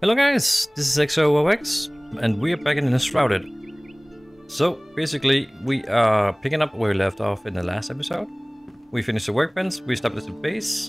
Hello guys, this is XOOX, and we are back in the Shrouded. So, basically, we are picking up where we left off in the last episode. We finished the workbench, we established the base,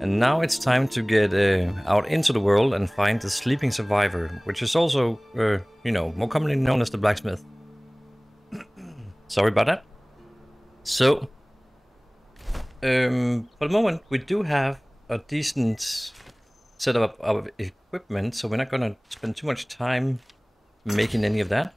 and now it's time to get uh, out into the world and find the sleeping survivor, which is also, uh, you know, more commonly known as the blacksmith. Sorry about that. So, um, for the moment, we do have a decent setup of equipment, so we're not gonna spend too much time making any of that.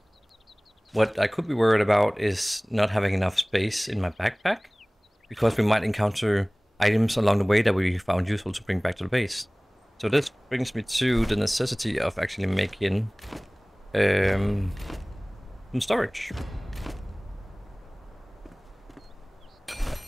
What I could be worried about is not having enough space in my backpack, because we might encounter items along the way that we found useful to bring back to the base. So this brings me to the necessity of actually making um, some storage.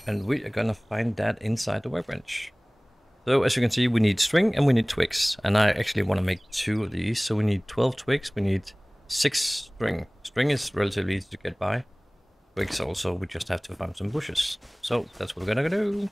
And we are gonna find that inside the workbench. So as you can see, we need string and we need twigs. And I actually want to make two of these. So we need 12 twigs, we need six string. String is relatively easy to get by. Twigs also, we just have to find some bushes. So that's what we're gonna do.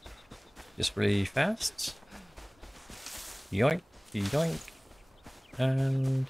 Just really fast. Yoink, yoink. And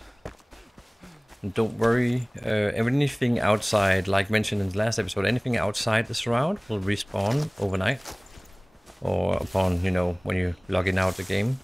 don't worry, uh, anything outside, like mentioned in the last episode, anything outside the shroud will respawn overnight or upon, you know, when you're logging out the game.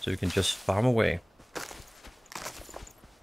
So you can just farm away.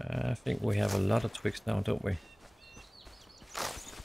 I think we have a lot of twigs now, don't we?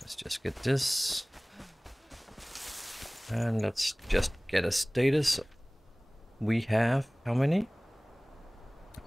Let's just get this. And let's just get a status. We have how many?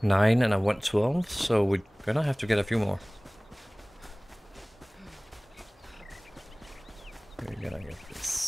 Nine and I want 12, so we're gonna have to get a few more. We're gonna get this.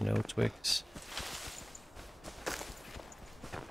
No twigs.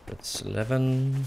That's 11.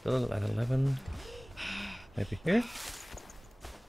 Still at 11. Maybe here?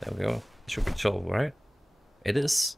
There we go. It should be 12, right? It is.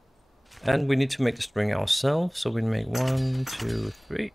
And we need to make the string ourselves, so we make one, two, three.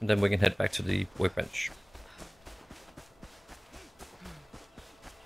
And then we can head back to the workbench.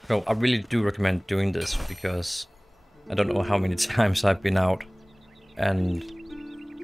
So I really do recommend doing this because I don't know how many times I've been out and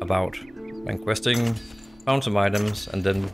about when questing, found some items, and then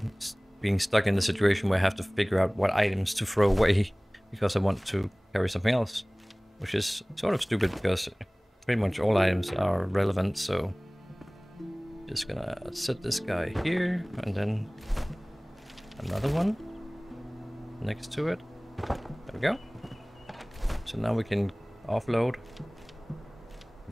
being stuck in the situation where I have to figure out what items to throw away because I want to carry something else. Which is sort of stupid because pretty much all items are relevant, so... Just gonna set this guy here, and then another one next to it. There we go. So now we can offload.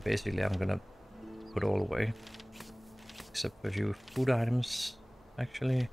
Basically, I'm gonna put all away except for a few food items, actually.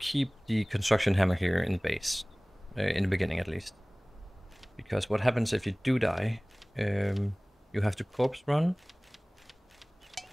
Keep the construction hammer here in the base, uh, in the beginning at least. Because what happens if you do die, um, you have to corpse run.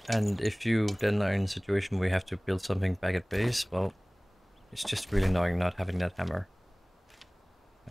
And if you then are in a situation where you have to build something back at base, well, it's just really annoying not having that hammer.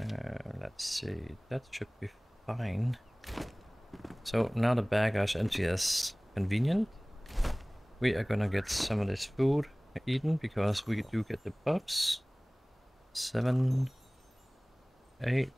Uh, let's see, that should be fine. So now the bag is empty as convenient. We are gonna get some of this food eaten because we do get the buffs. Seven, eight,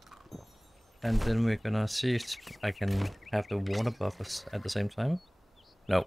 and then we're gonna see if I can have the water buffers at the same time. No.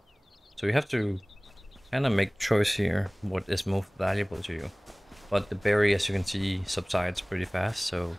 So you have to kind of make choice here what is most valuable to you. But the berry, as you can see, subsides pretty fast, so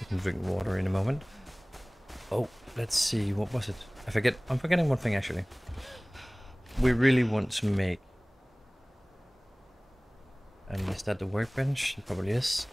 you can drink water in a moment. Oh, let's see, what was it? I forget, I'm forgetting one thing actually we really want to make... And is that the workbench? It probably is.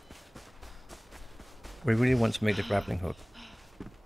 We really want to make the grappling hook.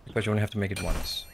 Because you only have to make it once.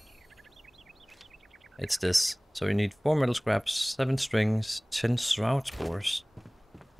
It's this. So you need 4 metal scraps, 7 strings, 10 shroud spores.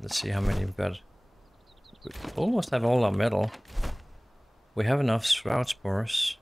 Let's see how many we've got. We almost have all our metal. We have enough shroud spores.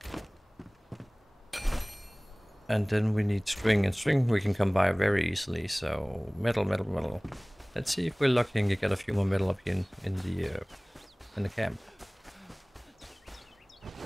And then we need string, and string we can come by very easily, so metal, metal, metal. Let's see if we're lucky and get a few more metal up here in, in the uh, in the camp.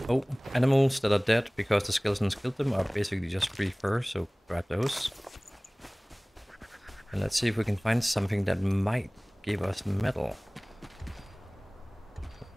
Oh, animals that are dead because the skeletons killed them are basically just free fur, so grab those. And let's see if we can find something that might give us metal.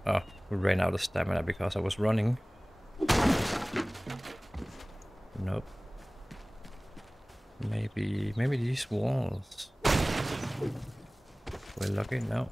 Oh, we ran out of stamina because I was running. Nope. Maybe, maybe these walls. We're lucky now.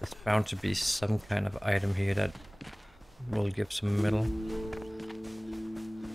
There's bound to be some kind of item here that will give some metal.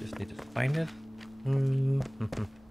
Just need to find it. Mm -hmm.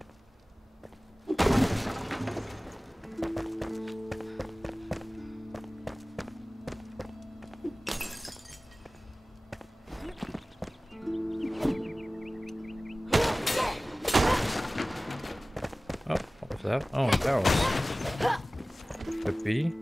Could be.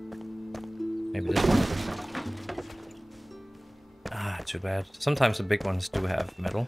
Maybe this one. Ah, too bad. Sometimes the big ones do have metal.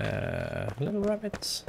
Uh, little rabbits.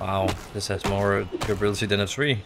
Wow, this has more durability than a tree.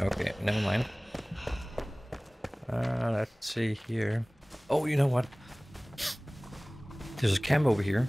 okay, never mind. Uh, let's see here. Oh, you know what? There's a camp over here.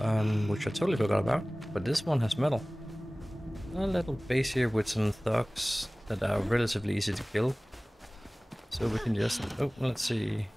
Um, which I totally forgot about. But this one has metal. A little base here with some thugs that are relatively easy to kill. So we can just... Oh, let's see.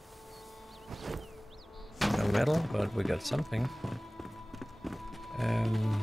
No metal, but we got something. Um,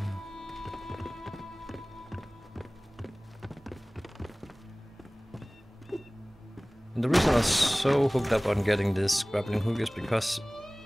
and the reason I was so hooked up on getting this grappling hook is because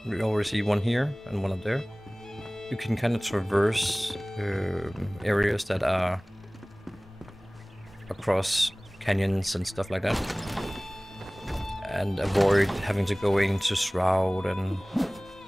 we already see one here and one up there. You can kind of traverse um, areas that are across canyons and stuff like that and avoid having to go into Shroud and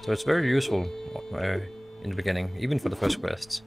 so it's very useful uh, in the beginning, even for the first quests.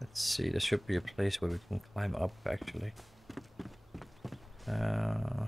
Let's see, there should be a place where we can climb up actually. Uh,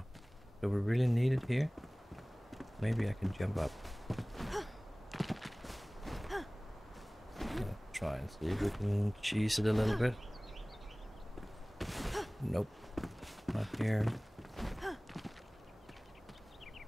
do we really need it here? Maybe I can jump up. Let's try and see if we can cheese it a little bit. Nope, not here.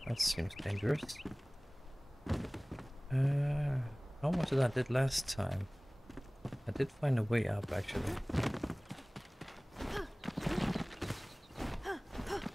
That seems dangerous. Uh, how much did I did last time? I did find a way up actually.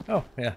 Oh, yeah.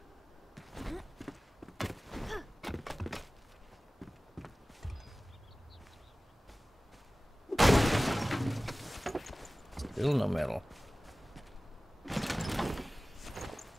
Still no metal.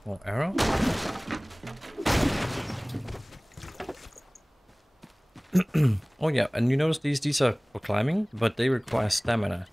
More arrow? oh yeah, and you notice these these are for climbing, but they require stamina.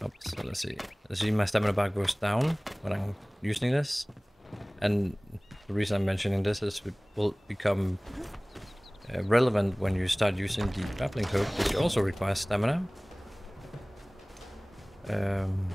Oops, so let's see. Let's see my stamina bar goes down when I'm using this. And the reason I'm mentioning this is it will become uh, relevant when you start using the grappling hook, which also requires stamina. Um,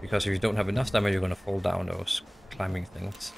because if you don't have enough stamina, you're gonna fall down those climbing things.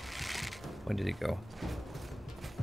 Where did it go?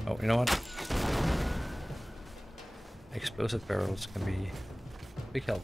Oh, you know what? explosive barrels can be big help.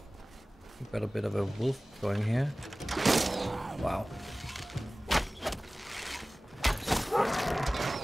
We've got a bit of a wolf going here. Wow.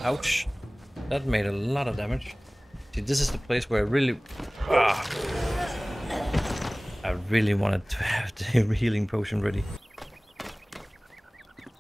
Ouch. That made a lot of damage. See, this is the place where I really... Ah, I really wanted to have the healing potion ready.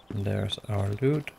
And there's our loot.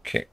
Okay.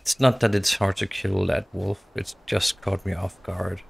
It's not that it's hard to kill that wolf, it's just caught me off guard.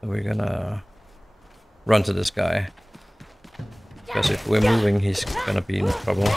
So we're gonna run to this guy. Because if we're moving, he's gonna be in trouble.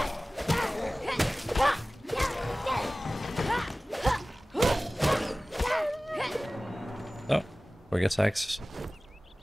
Attacks.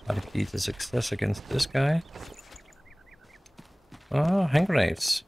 How to beat the success against this guy. Oh, hand grenades.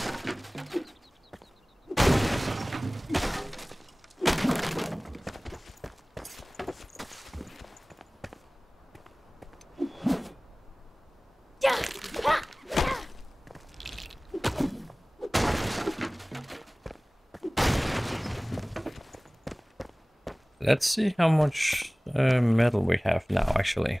Let's see how much uh, metal we have now, actually.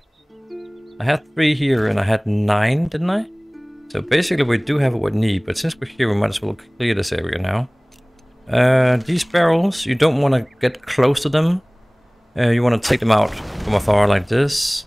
I had three here and I had nine, didn't I? So basically we do have what we need, but since we're here, we might as well clear this area now. Uh, these barrels, you don't want to get close to them. Uh, you want to take them out from afar like this,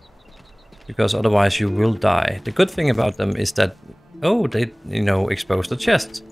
because otherwise you will die. The good thing about them is that, oh, they, you know, expose the chest.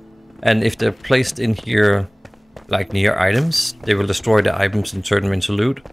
And if they're placed in here, like near items, they will destroy the items and turn them into loot.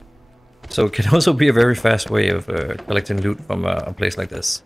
So it can also be a very fast way of uh, collecting loot from a, a, place like this.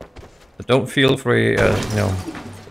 But don't feel free, uh, you know,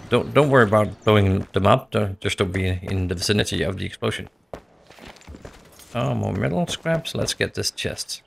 don't don't worry about blowing them up. Just don't be in the vicinity of the explosion. Oh, more metal scraps. Let's get this chest.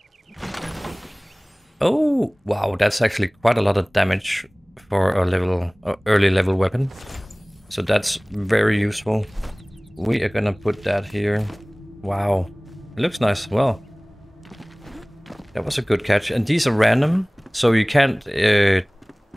Oh, wow, that's actually quite a lot of damage for a level, uh, early level weapon. So that's very useful. We are gonna put that here. Wow, it looks nice well. That was a good catch. And these are random, so you can't uh,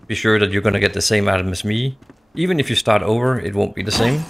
be sure that you're gonna get the same item as me. Even if you start over, it won't be the same.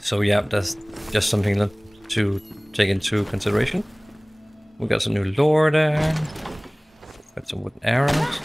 So yeah, that's just something to take into consideration. We got some new lore there. Got some wooden arrows.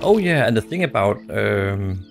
Oh yeah, and the thing about um,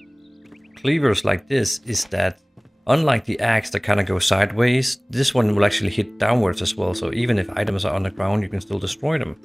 cleavers like this is that unlike the axe that kind of goes sideways, this one will actually hit downwards as well. So even if items are on the ground, you can still destroy them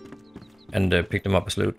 and uh, pick them up as loot.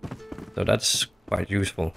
So that's quite useful.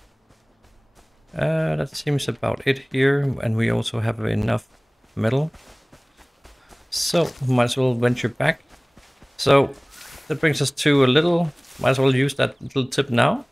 Uh, that seems about it here. And we also have enough metal. So, might as well venture back. So, that brings us to a little, might as well use that little tip now.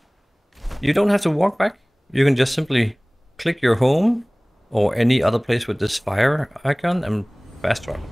You don't have to walk back. You can just simply click your home or any other place with this fire icon and fast travel.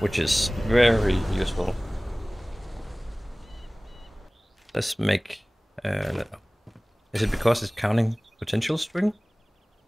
Which is very useful. Let's make... Uh, is it because it's counting potential string?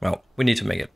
Well, we need to make it.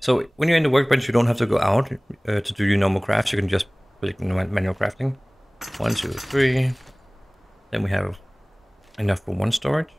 So when you're in the workbench, you don't have to go out uh, to do your normal crafts. You can just click manual crafting. One, two, three. Then we have enough for one storage.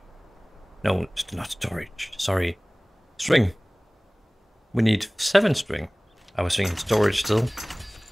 No, it's not storage. Sorry. String. We need seven string. I was thinking storage still.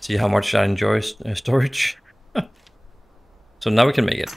See how much I enjoy uh, storage. so now we can make it.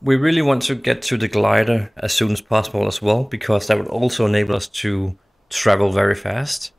We really want to get to the glider as soon as possible as well, because that would also enable us to travel very fast.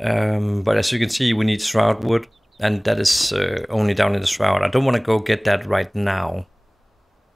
Um, but as you can see, we need shroud wood, and that is uh, only down in the shroud. I don't want to go get that right now.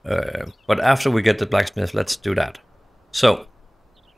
Uh, but after we get the blacksmith, let's do that. So,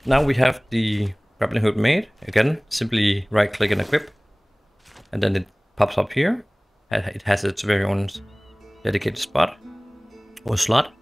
now we have the grappling hook made. Again, simply right click and equip. And then it pops up here. It has its very own dedicated spot or slot.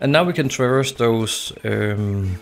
And now we can traverse those um,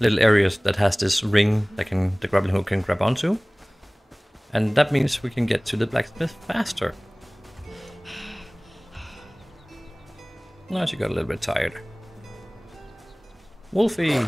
little areas that has this ring that can the grappling hook can grab onto. And that means we can get to the blacksmith faster. Now she got a little bit tired. Wolfie!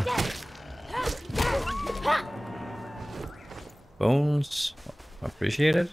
Bones, appreciated.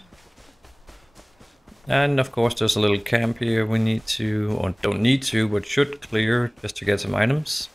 And of course there's a little camp here we need to, or don't need to, but should clear just to get some items.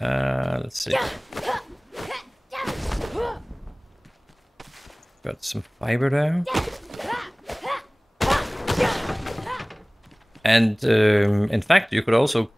Uh, let's see. Got some fiber there. And um, in fact, you could also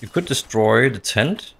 you could destroy the tent,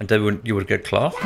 and then you would get cloth.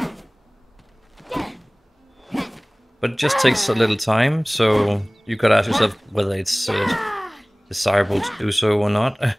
But it just takes a little time, so you could ask yourself whether it's uh, desirable to do so or not.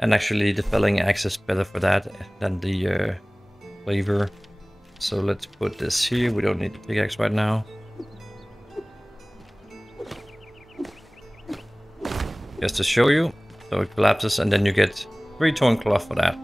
And actually the felling axe is better for that than the uh, cleaver. So let's put this here. We don't need the pickaxe right now. Just to show you. So it collapses and then you get three torn cloth for that.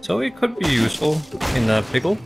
So it could be useful in a pickle.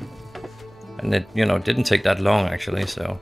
And it, you know, didn't take that long actually, so...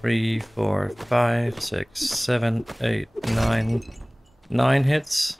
Three, four, five, six, seven, eight, nine, nine hits.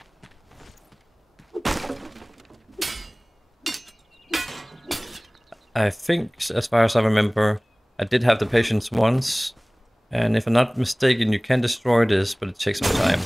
I think, as far as I remember, I did have the patience once. And if I'm not mistaken, you can destroy this, but it takes some time.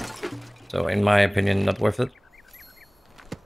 So in my opinion, not worth it.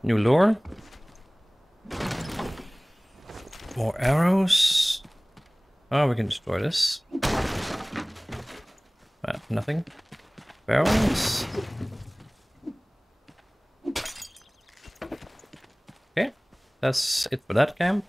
New lore. More arrows. Oh, we can destroy this. Uh, nothing. Barrels. Okay, that's it for that camp.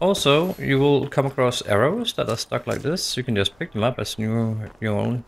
Also, you will come across arrows that are stuck like this. You can just pick them up as new your own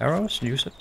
arrows, use it.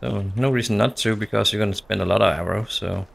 So no reason not to, because you're gonna spend a lot of arrows, so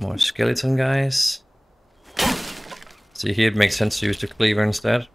More skeleton guys. See here, it makes sense to use the cleaver instead.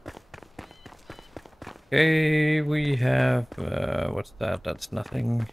Okay, we have... Uh, what's that? That's nothing.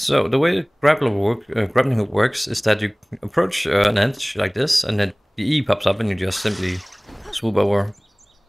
So the way grappler work, uh, grappling hook works is that you approach uh, an edge like this, and then the E pops up, and you just simply swoop over.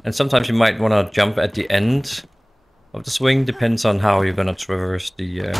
And sometimes you might want to jump at the end of the swing, depends on how you're gonna traverse the uh,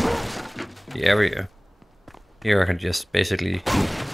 the area. Here I can just basically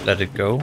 let it go.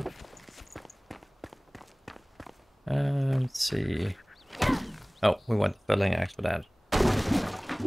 Uh, let's see. Oh, we want the felling axe for that.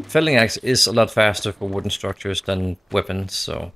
Felling axe is a lot faster for wooden structures than weapons, so...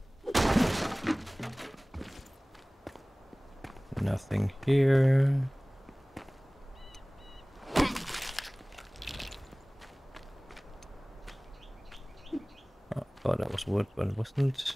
Nothing here. Oh, I thought that was wood, but it wasn't.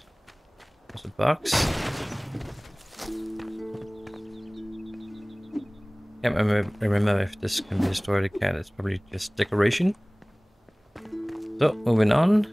It was a box. Can't remember if this can be destroyed again. It's probably just decoration. So, moving on.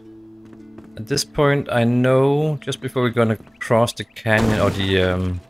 At this point, I know just before we're gonna cross the canyon or the um,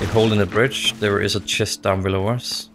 the hole in the bridge, there is a chest down below us.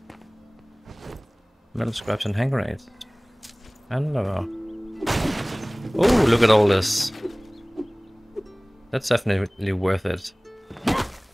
Metal scraps and hand grenades. I don't. Oh, look at all this. That's definitely worth it.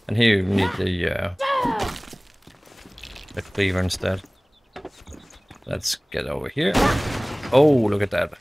And here you need the uh, the cleaver instead. Let's get over here. Oh, look at that.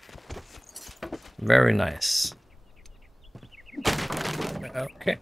Very nice. Okay.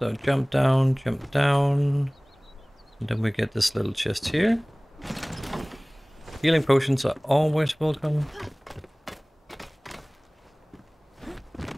So jump down, jump down. And then we get this little chest here. Healing potions are always welcome.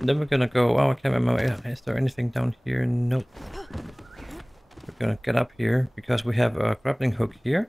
And then we're gonna go, oh I can't remember, is there anything down here? Nope. We're gonna get up here because we have a grappling hook here.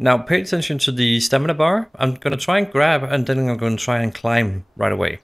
Now pay attention to the stamina bar. I'm gonna try and grab and then I'm gonna try and climb right away.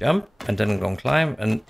Jump and then I'm gonna climb and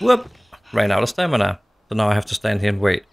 whoop! Ran out of stamina. So now I have to stand here and wait.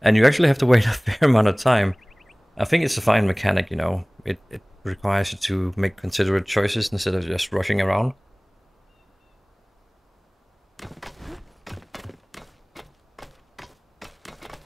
And you actually have to wait a fair amount of time. I think it's a fine mechanic, you know. It, it requires you to make considerate choices instead of just rushing around.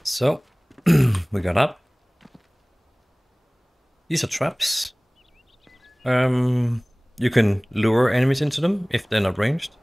So, we got up. These are traps. Um, you can lure enemies into them if they're not ranged.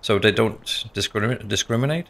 So they don't discrimin discriminate.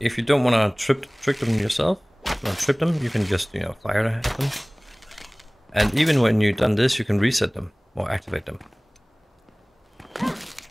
If you don't want to trip trick them yourself, don't trip them, you can just, you know, fire at them. And even when you've done this, you can reset them or activate them.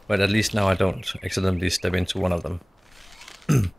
But at least now I don't accidentally step into one of them.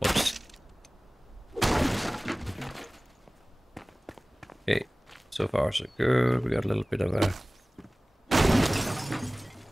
So far so good. We got a little bit of a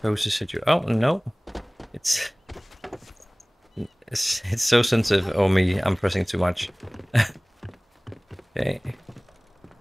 cozy situation. Oh no, it's it's it's so sensitive. Oh me, I'm pressing too much. okay,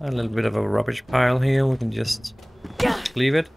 a little bit of a rubbish pile here. We can just leave it.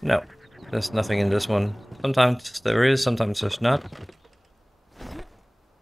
No, there's nothing in this one. Sometimes there is, sometimes there's not.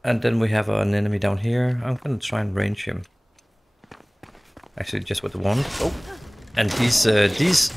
And then we have an enemy down here. I'm gonna try and range him. Actually, just with the wand. Oh, and these uh, these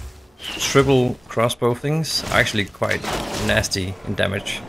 triple crossbow things are actually quite nasty in damage.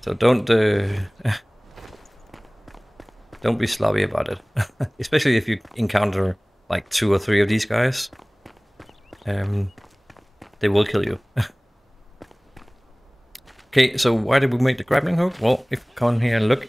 So don't uh, don't be sloppy about it, especially if you encounter like two or three of these guys. Um, they will kill you. Okay, so why did we make the grappling hook? Well, if we come here and look.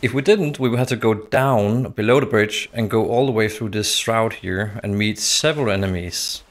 If we didn't, we would have to go down below the bridge and go all the way through this shroud here and meet several enemies.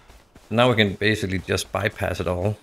Now we can basically just bypass it all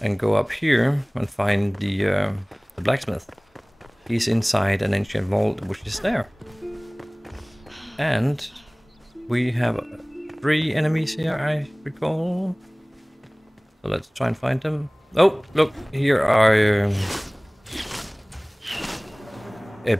and go up here and find the, uh, the blacksmith. He's inside an ancient vault which is there. And we have three enemies here, I recall. So let's try and find them. Oh, look, here are um,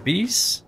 bees,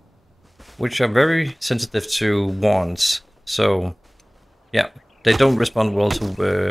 which are very sensitive to wands. So, yeah, they don't respond well to,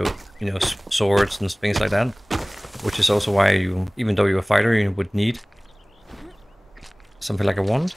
uh, you know, swords and things like that. Which is also why you, even though you're a fighter, you would need something like a wand.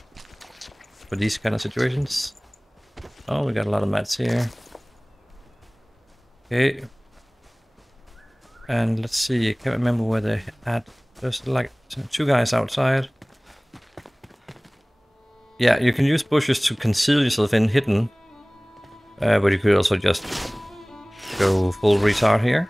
for these kind of situations. Oh, we got a lot of mats here. Okay. And let's see, I can't remember where they at. There's like two guys outside. Yeah, you can use bushes to conceal yourself in hidden. Uh, but you could also just go full retard here.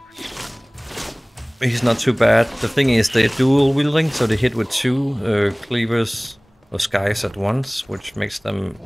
He's not too bad. The thing is they're dual wielding, so they hit with two uh, cleavers or skies at once, which makes them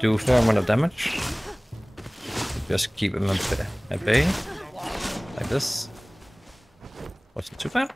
do a fair amount of damage. Just keep him at bay, like this. Wasn't too bad.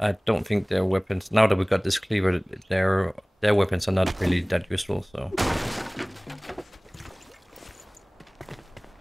I don't think their weapons, now that we got this cleaver, their their weapons are not really that useful, so.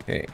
Okay.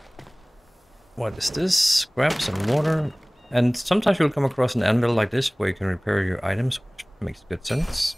What is this? Grab some water. And sometimes you'll come across an anvil like this where you can repair your items, which makes good sense.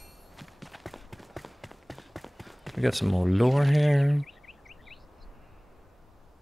We got some more lore here.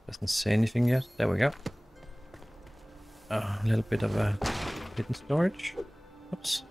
Doesn't say anything yet. There we go. Uh, a little bit of a hidden storage. Oops.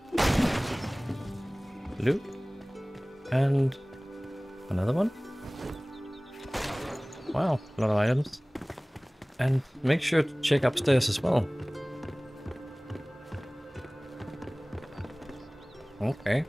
Loot. And another one. Wow, a lot of items. And make sure to check upstairs as well. Okay.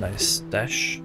Nice stash.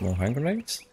More hand grenades.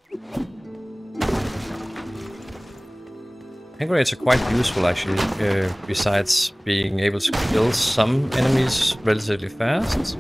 Hand grenades are quite useful actually, uh, besides being able to kill some enemies relatively fast.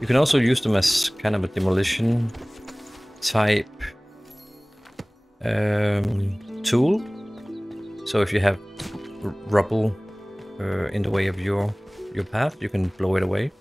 You can also use them as kind of a demolition type um, tool. So if you have rubble uh, in the way of your your path, you can blow it away.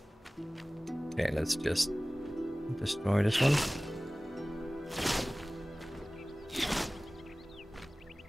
Okay, let's just destroy this one.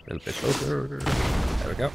A little bit closer. There we go.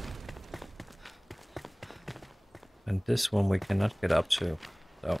And this one we cannot get up to, so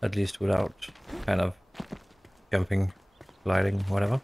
at least without kind of jumping, gliding, whatever.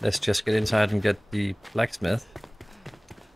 Let's just get inside and get the blacksmith.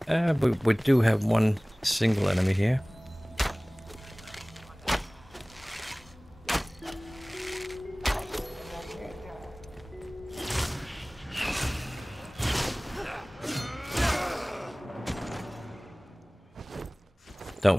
Uh, but we do have one single enemy here.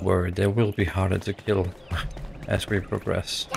Worry, they will be harder to kill as we progress.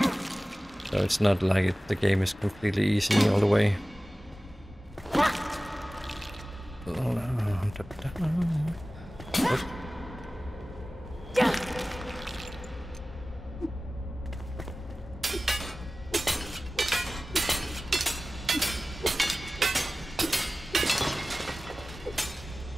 So it's not like it, the game is completely easy all the way.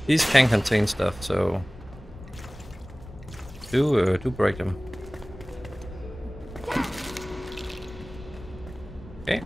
These can contain stuff, so do uh, do break them. Okay.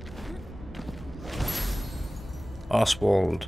Oswald.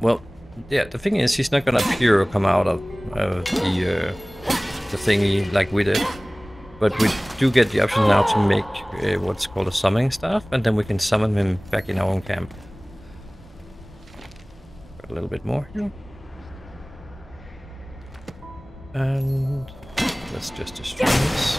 Well, yeah, the thing is, he's not gonna appear or come out of uh, the, uh, the thingy like we did. But we do get the option now to make uh, what's called a summoning staff, and then we can summon him back in our own camp. A little bit more here. And let's just destroy this.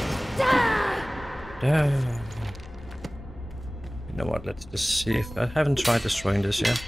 Damn. You know what, let's just see if... I haven't tried destroying this yet.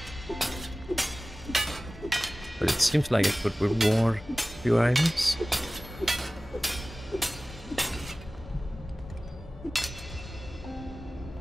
But it seems like it would reward a few items.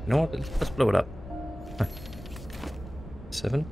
You know what, let's blow it up. Seven.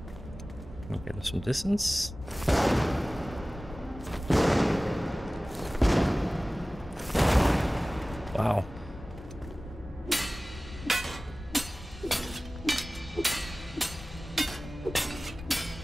Okay, there's some distance. Wow.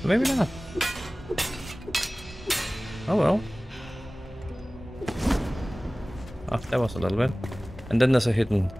Maybe not. Oh well. Ah, that was a little bit. And then there's a hidden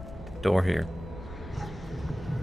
door here.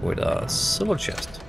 With a silver chest.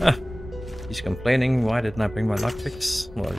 Ah, he's complaining, why didn't I bring my lockpicks? Well,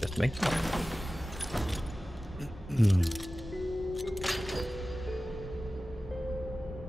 just make.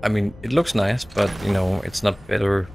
I mean, it looks nice, but, you know, it's not better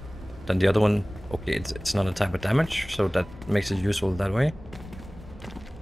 than the other one okay, it's, it's not a type of damage, so that makes it useful that way.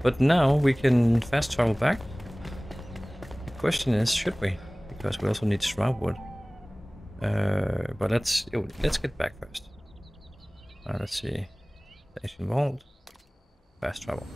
But now we can fast travel back. The question is, should we? Because we also need shroud wood. Uh, but let's let's get back first. Uh, let's see. Station vault. Fast travel.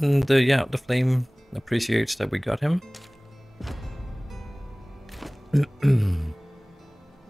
And uh, yeah, the flame appreciates that we got him.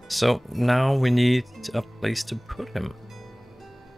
so now we need a place to put him.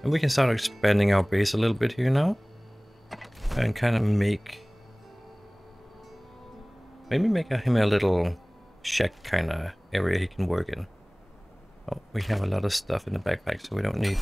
And we can start expanding our base a little bit here now. And kind of make... Maybe make him a little shack kind of area he can work in. Oh, we have a lot of stuff in the backpack, so we don't need...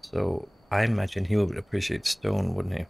So I imagine he would appreciate stone, wouldn't he?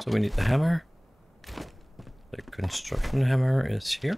So we need the hammer. The construction hammer is here.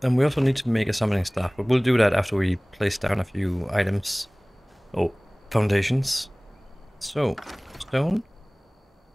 Then we also need to make a summoning staff, but we'll do that after we place down a few items. Oh, foundations. So, stone.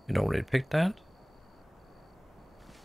You don't already picked that.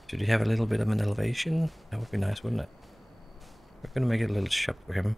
Should he have a little bit of an elevation? That would be nice, wouldn't it? We're gonna make it a little shop for him.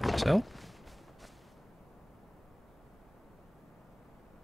Like so.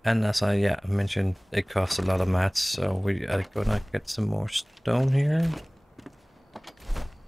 And as I yeah mentioned, it costs a lot of mats, so we are gonna get some more stone here.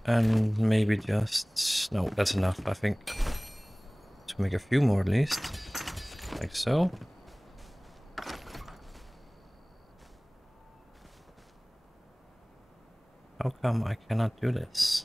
And maybe just... no, that's enough, I think. To make a few more at least. Like so. How come I cannot do this?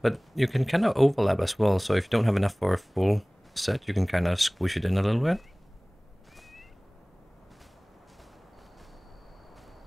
But you can kind of overlap as well, so if you don't have enough for a full set, you can kind of squish it in a little bit.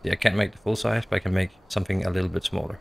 Yeah, I can't make the full size, but I can make something a little bit smaller.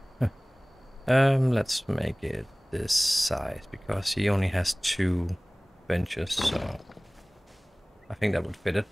um, let's make it this size, because he only has two benches, so I think that would fit it.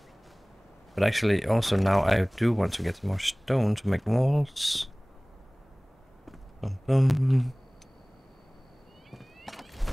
But actually, also now I do want to get more stone to make walls.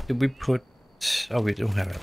Did we put... Oh, we don't have it.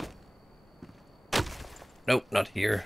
Nope, not here.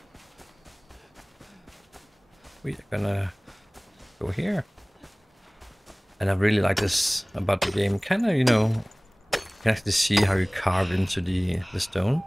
We are gonna go here. And I really like this about the game. Kind of, you know, you can actually see how you carve into the, the stone.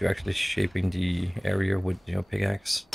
You're actually shaping the area with your pickaxe.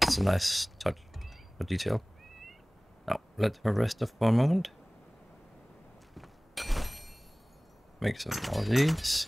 That's a nice touch for detail. Now, let her rest for a moment. Make some more of these.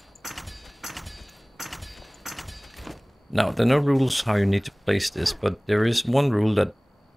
Now, there are no rules how you need to place this, but there is one rule that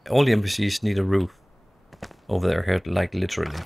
all the NPCs need a roof over their head, like literally.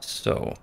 So,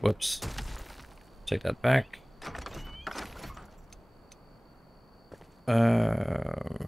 whoops, take that back. Uh,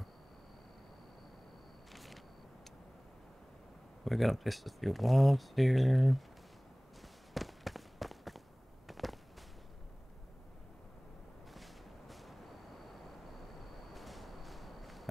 we're gonna place a few walls here.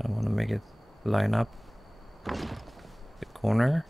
I want to make it line up the corner.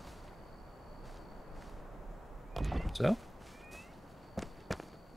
So.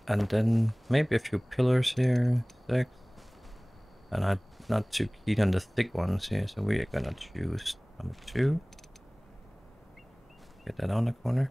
And then maybe a few pillars here. Six. And I'm not too keen on the thick ones here, so we are gonna choose number two. Get that on the corner.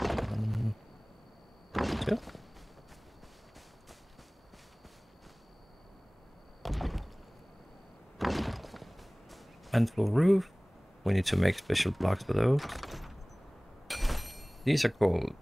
Um, two. And for roof, we need to make special blocks for those. These are called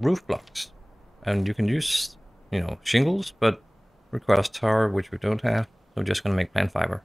roof blocks. And you can use, you know, shingles, but requires tar, which we don't have. So we're just going to make plant fiber.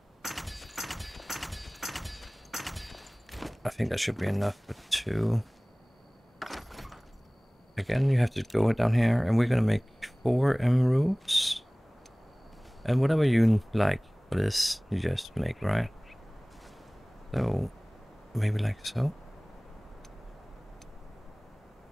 I think that should be enough for two. Again, you have to go down here, and we're going to make four M roofs. And whatever you like for this, you just make, right? So, maybe like so.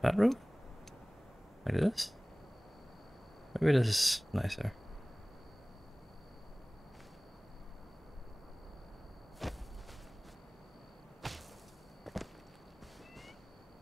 That roof? Like this? Maybe this is nicer.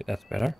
That's better.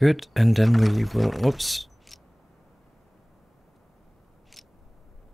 Good, and then we will, whoops.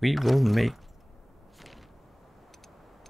We will make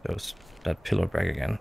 those, that pillar back again.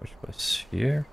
Which was here.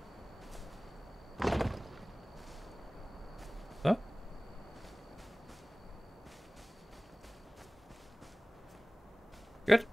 Oh. Good.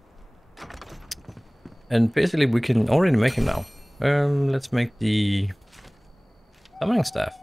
And basically we can already make him now. Um, let's make the summoning staff.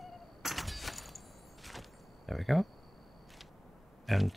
There we go. And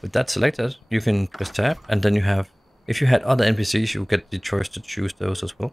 with that selected, you can press tab and then you have, if you had other NPCs, you get the choice to choose those as well.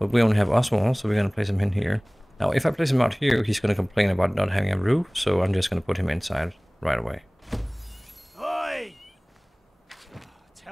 But we only have Oswald, so we're going to place him in here. Now, if I place him out here, he's going to complain about not having a roof, so I'm just going to put him inside right away.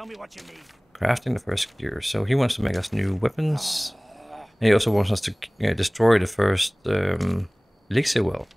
Tell me what you need. Crafting the first gear. So he wants to make us new weapons. And he also wants us to uh, destroy the first um, elixir well.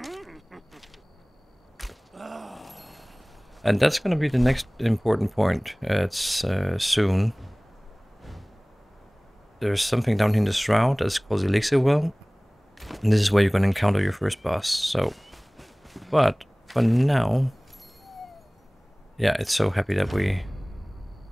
And that's going to be the next important point. Uh, it's uh, soon. There's something down in the shroud that's called the elixir well. And this is where you're going to encounter your first boss. So, but for now, yeah, it's so happy that we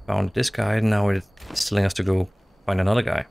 found this guy. And now it's telling us to go find another guy.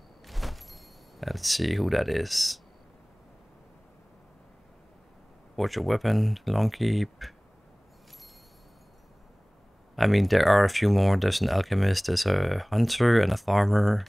Let's see who that is. Forge a weapon, long keep. I mean, there are a few more. There's an alchemist, there's a hunter and a farmer.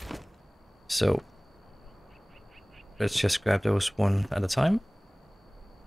So let's just grab those one at a time.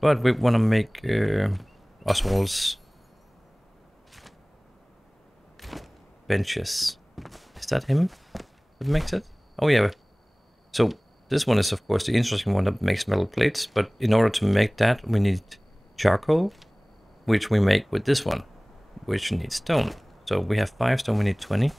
But we want to make uh, Oswald's benches. Is that him that makes it? Oh yeah. So this one is of course the interesting one that makes metal plates, but in order to make that we need charcoal, which we make with this one, which needs stone. So we have 5 stone, we need 20.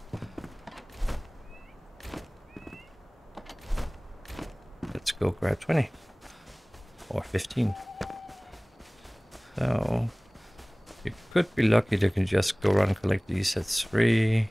Let's go grab 20. Or 15. So you could be lucky they can just go around and collect these at three.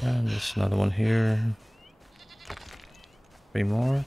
And there's another one here. Three more.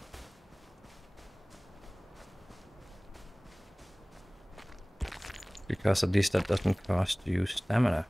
Because at least that doesn't cost you stamina.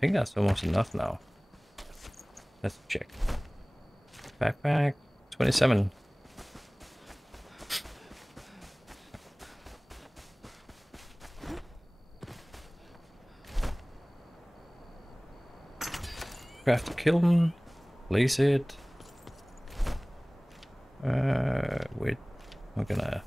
I think that's almost enough now. Let's check. Backpack, 27. Craft a kiln, place it. Uh, wait, I'm gonna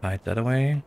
hide that away.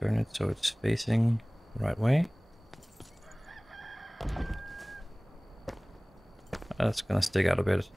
Turn it so it's facing the right way. That's gonna stick out a bit.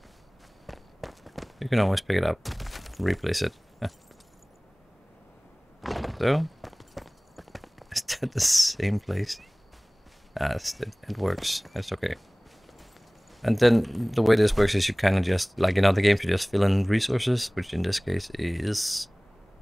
You can always pick it up, replace it. so, is that the same place? Ah, it, works. That's okay. And then the way this works is you kind of just, like in other games, you just fill in resources, which in this case is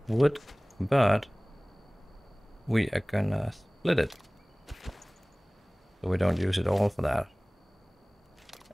wood, but we are gonna split it. So we don't use it all for that.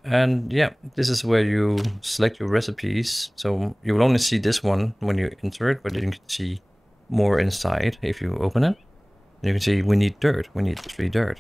And yeah, this is where you select your recipes. So you will only see this one when you enter it, but you can see more inside if you open it. And you can see we need dirt. We need three dirt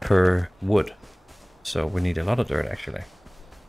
per wood. So we need a lot of dirt actually.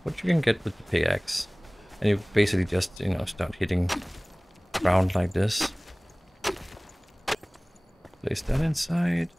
What you can get with the pickaxe. And you basically just, you know, start hitting ground like this. Place that inside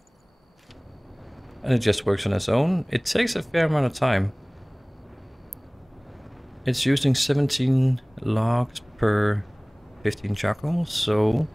and it just works on its own. It takes a fair amount of time. It's using 17 logs per 15 charcoal, so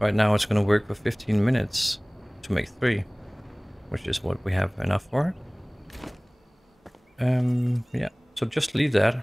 right now it's going to work for 15 minutes to make three, which is what we have enough for. Um, yeah, so just leave that.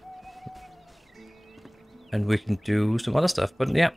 And we can do some other stuff, but yeah.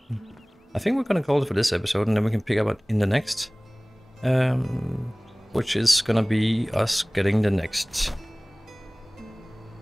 I think we're going to call it for this episode, and then we can pick up in the next. Um, which is gonna be us getting the next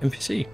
NPC.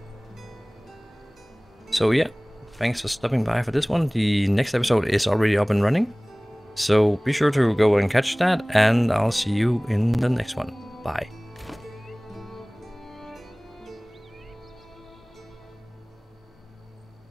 So yeah, thanks for stopping by for this one. The next episode is already up and running. So be sure to go and catch that, and I'll see you in the next one. Bye.